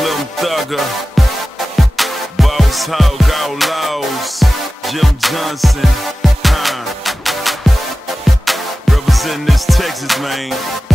Slim Thugger, Boss Hogg Outlawz, Jim Johnson, huh? Representing this Texas, man.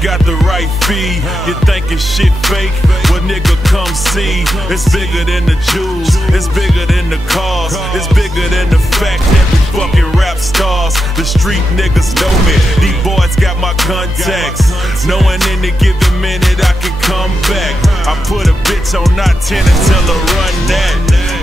Got the right fee. You thinking shit fake? Well, nigga, come see. It's bigger than the jewels, it's bigger than the cars, it's bigger than the fact that we fucking rap stars. The street niggas know me. These boys got my contacts. Knowing any given minute I can come back. I put a bitch on not 10 and tell her run that.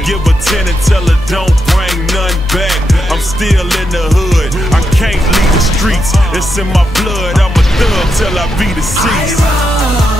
Give a 10 and tell her don't bring none back. I'm still in the hood. I can't leave the streets. It's in my blood. I'm thug till I be I deceased.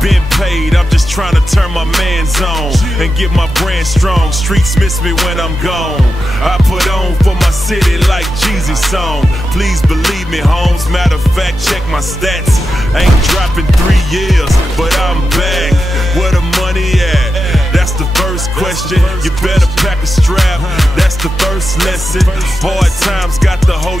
Been paid, I'm just trying to turn my man's on and get my brand strong. Streets miss me when I'm gone. I put on for my city like Jeezy's song. Please believe me, Holmes. Matter of fact, check my stats. Ain't dropping three years, but I'm back. Where the money at? That's the first question. You better pack a strap. That's the first lesson. Hard times got the whole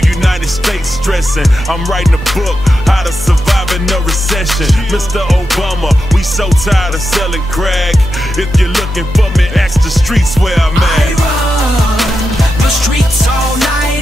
United States stressing. I'm writing a book, how to survive in recession. Mr. Obama, we so tired of selling crack. If you're looking for me, ask the streets where I'm I at. run the streets all night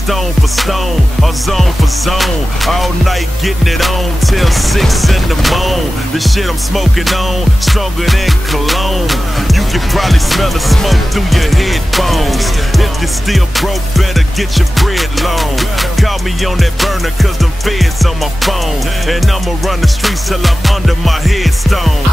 stone for stone, or zone for zone. All night getting it on till six in the morning. The shit I'm smoking on, stronger than cologne. You can probably smell the smoke through your headphones. If you're still broke, better get your bread long. Call me on that burner, cause them feds on my phone. And I'ma run the streets till I'm under my headstone.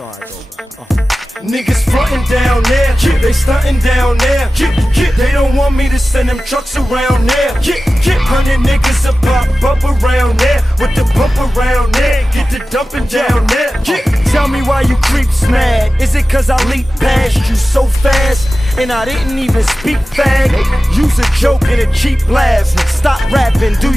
I go. Niggas frontin' down there, yeah, they stuntin' down there. Yeah, yeah, they don't want me to send them trucks around there. Yeah, yeah, hundred niggas a pop up around there with the bump around there. Get the dumpin' down there. Yeah, tell me why you creeps mad? Is it cause I leap past you so fast and I didn't even speak fag? Use a joke and a cheap laugh. Stop rapping, do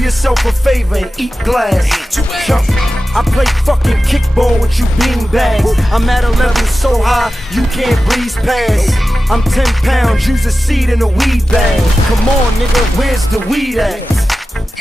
yourself a favor and eat glass. Jump. I play fucking kickball with you beanbags. I'm at a level so high you can't breeze past. I'm 10 pounds, use a seed in a weed bag. Come on, nigga, where's the weed at?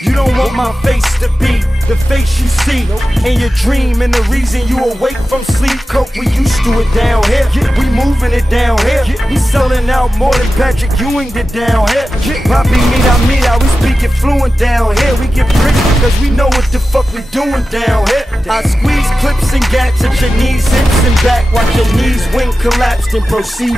You don't want my face to be the face you see in your dream and the reason you awake from sleep. Coke, we used to it down here. We moving it down here. We selling out more than Patrick Ewing did down here. Papi, mira, mira, we speak it fluent down here. We get pretty cause we know what the fuck we doing down here. I squeeze clips and gats at your knees, hips and back. Watch your knees wing collapsed and proceed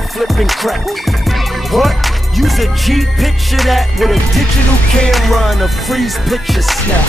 flipping crack. What? Use a G picture that with a digital camera and a freeze picture snap.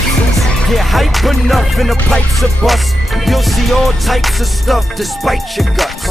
Get hype enough and the pipes are bust. You'll see all types of stuff despite your guts.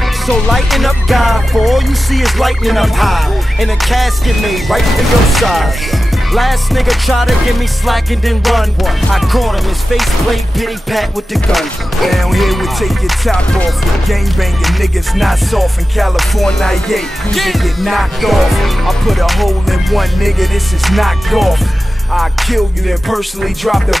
So lighten up, God, for all you see is lightning up high. And a casket made right for your size. Last nigga try to get me slack and then run. I caught him, his face plate, pity pat with the gun. Down here we take your top off with gang banging niggas not soft in California. Yeah, you get knocked off. I put a hole in one nigga, this is knocked off. I kill you, then personally drop the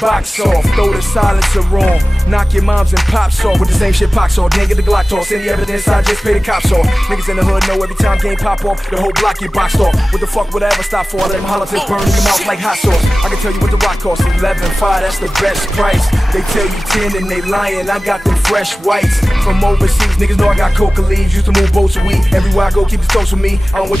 box off. Throw the silencer on, knock your moms and pops off with the same shit pox off. Then get the Glock toss. Any evidence, I just pay the cops off. Niggas in the hood know every time game pop off, the whole block get boxed off. What the fuck would I ever stop for? I let them holler till it's oh, burning your mouth like hot sauce. I can tell you what the rock costs 11, 5, that's the best price. They tell you 10 and they lying, I got them fresh whites. From overseas, niggas know I got coca leaves. Used to move boats of weed. Everywhere I go, keep the toast with me. I don't what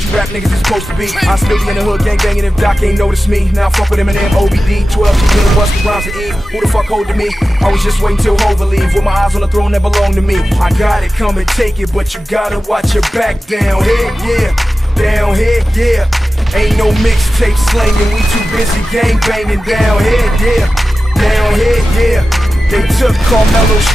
you rap niggas is supposed to be. I still be in the hood gang banging if Doc ain't notice me. Now fuck with Eminem, OBD, 12 to get Busta Rhymes of Eve. Who the fuck holding me? I was just waiting till Hova leave with my eyes on the throne that belong to me. I got it, come and take it, but you gotta watch your back down here, yeah. Down here, yeah. Ain't no mixtape slanging, we too busy gang banging down here, yeah. Down here, yeah. They took Carmelo's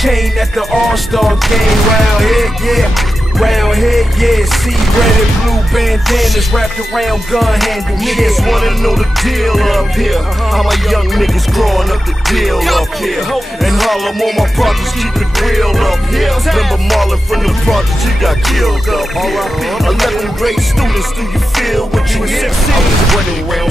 chain at the All-Star game round here, yeah. Round head, yeah, see red and blue bandanas wrapped around gun handle. Niggas wanna know the deal up here. How my young niggas growing up the deal up here. And Harlem, all my brothers keep it real up here. Remember Marlon from the projects, he got killed up here. 11 grade students, do you feel what you hear? I was running around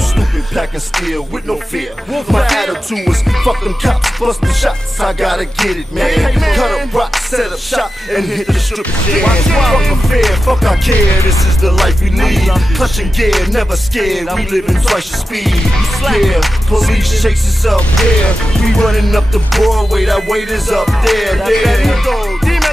stupid, packing steel with no fear. My attitude was fuck them cops, bust the shots. I gotta get it, man. Cut up set up shop, and hit the strip jam. Fuck a fear, fuck I care. This is the life we lead. Clutching gear, never scared. We living twice the speed. Yeah, police chase us up here. We running up the Broadway, that weight is up there, there.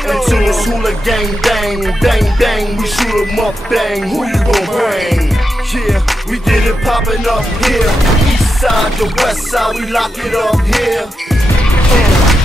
Until it's hula gang, bang, bang, bang. We shoot 'em up, bang. Who you gon' bang? Yeah, we get it poppin' up here. East side, the west side, we lock it up here.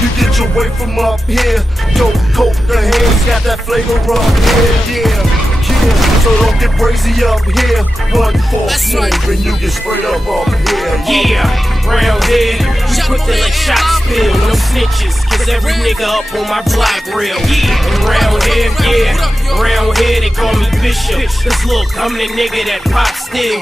You get your way from up here. Dope coat, the hands got that flavor up here. Yeah, yeah. So don't get crazy up here. One false That's right. move and you get sprayed up up here. Yeah, round here, we quick to let shots spill, no snitches, cause every nigga up on my block real. Yeah, and round here, yeah, round here they call me Bishop. Look, I'm the nigga that pop still.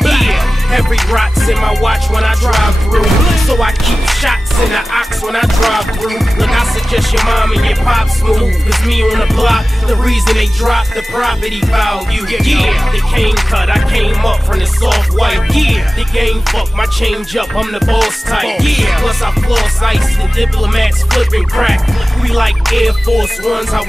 Yeah, every rock's in my watch when I drive through. So I keep shots in the ox when I drive through. Look, I suggest your mom and your pop smooth. Cause me on the block, the reason they dropped the property value. Yeah, the cane cut, I came up from the soft white. Yeah, the game fuck, my change up, I'm the boss type. Yeah, plus I floss ice, the diplomats flipping crack. We like Air Force Ones, how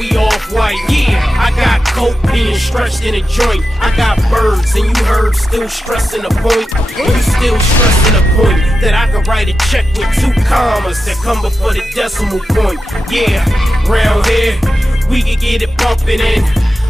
we off white. Yeah, I got coke being stretched in a joint. I got birds, and you heard still stressing the point. You still stressing the point that I could write a check with two commas that come before the decimal point. Yeah, round here, we can get it bumping in.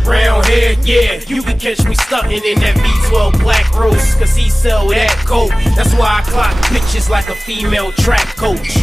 Round here, yeah, you can catch me stunting in that V12 black rose, cause he sell that coat. That's why I clock bitches like a female track coach.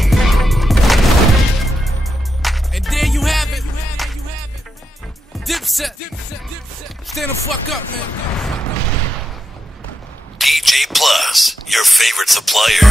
And there you have it. Dipset. Stand the fuck up, man. DJ Plus, your favorite supplier.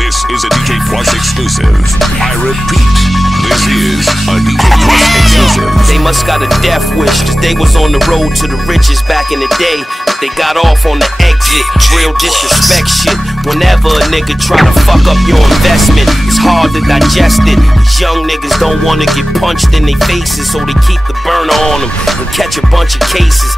This is a DJ Plus exclusive. I repeat, this is a DJ Plus exclusive. They must got a death wish, cause they was on the road to the riches back in the day. They got off on the exit, real disrespect shit. Whenever a nigga try to fuck up your investment, it's hard to digest it. These young niggas don't wanna get punched in their faces, so they keep the burner on them and catch a bunch of cases.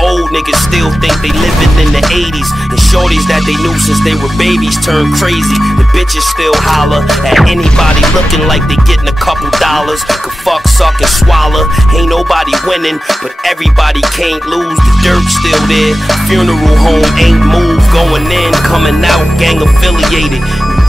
Old niggas still think they living in the 80s. And shorties that they knew since they were babies turn crazy. The bitches still holler at anybody looking like they getting a couple dollars. Could fuck, suck, and swallow. Ain't nobody winning, but everybody can't lose. The dirt still there. Funeral home ain't moved. Going in, coming out, gang affiliated.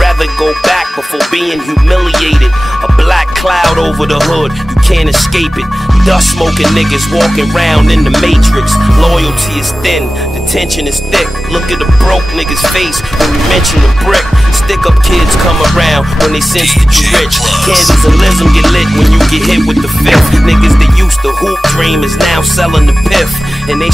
Rather go back before being humiliated. A black cloud over the hood, you can't escape it. Dust smoking niggas walking round in the matrix. Loyalty is thin, the tension is thick. Look at the broke nigga's face when we mention the brick. Stick up kids come around when they sense that you rich. Kansas and Lism get lit when you get hit with the fifth. Niggas that used to hoop dream is now selling the piff. And they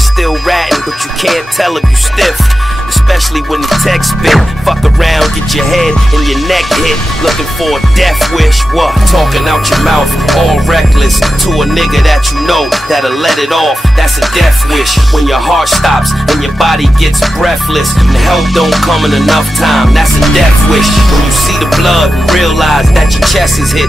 still ratting, but you can't tell if you stiff. Especially when the text bit. Fuck around, get your head and your neck hit. Looking for a death wish. What? Talking out your mouth, all reckless. To a nigga that you know that'll let it off. That's a death wish. When your heart stops and your body gets breathless. And help don't come in enough time. That's a death wish. When you see the blood and realize that your chest is hit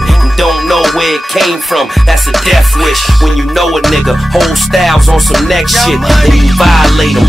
and don't know where it came from. That's a death wish. When you know a nigga whole styles on some next shit and you violate them.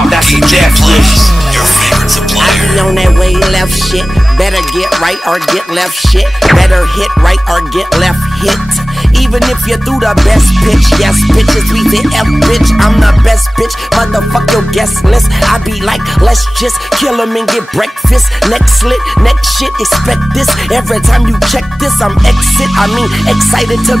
That's a death wish. I be on that way left shit. Better get right or get left shit. Better hit right or get left hit. Even if you threw the best pitch, yes, bitches, we the F bitch. I'm the best bitch. Motherfuck your guest list. I be like, let's just kill 'em and get breakfast. Next slit, next shit, expect this. Every time you check this, I'm exit. I mean, excited to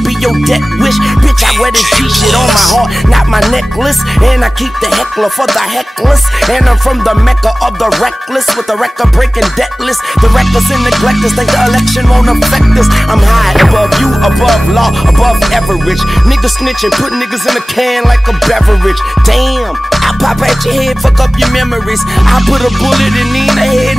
be your death wish. Bitch, I wear this G shit on my heart, not my necklace. And I keep the heckler for the heckless. And I'm from the mecca of the reckless with the record breaking debtless. The reckless and neglectless think the election won't affect us. I'm high above you, above law, above average. Niggas snitching, put niggas in a can like a beverage. Damn. Pop at your head, fuck up your memories. I put a bullet in Nina head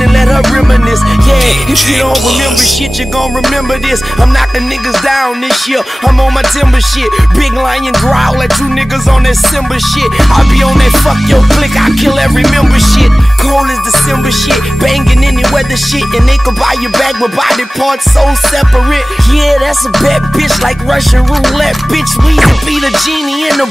and let her reminisce. Yeah, if you don't remember shit, you gon' remember this. I'm knocking niggas down this year. I'm on my timber shit. Big lion growl at you niggas on that Simba shit. I be on that fuck your click, I kill every member shit. Cold as December shit, banging any weather shit. And they could buy your bag with body parts so separate. Yeah, that's a bad bitch like Russian roulette. Bitch, We Weezy be the genie in the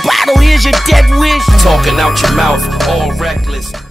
bottle. Here's your dead wish. Talking out your mouth, all reckless.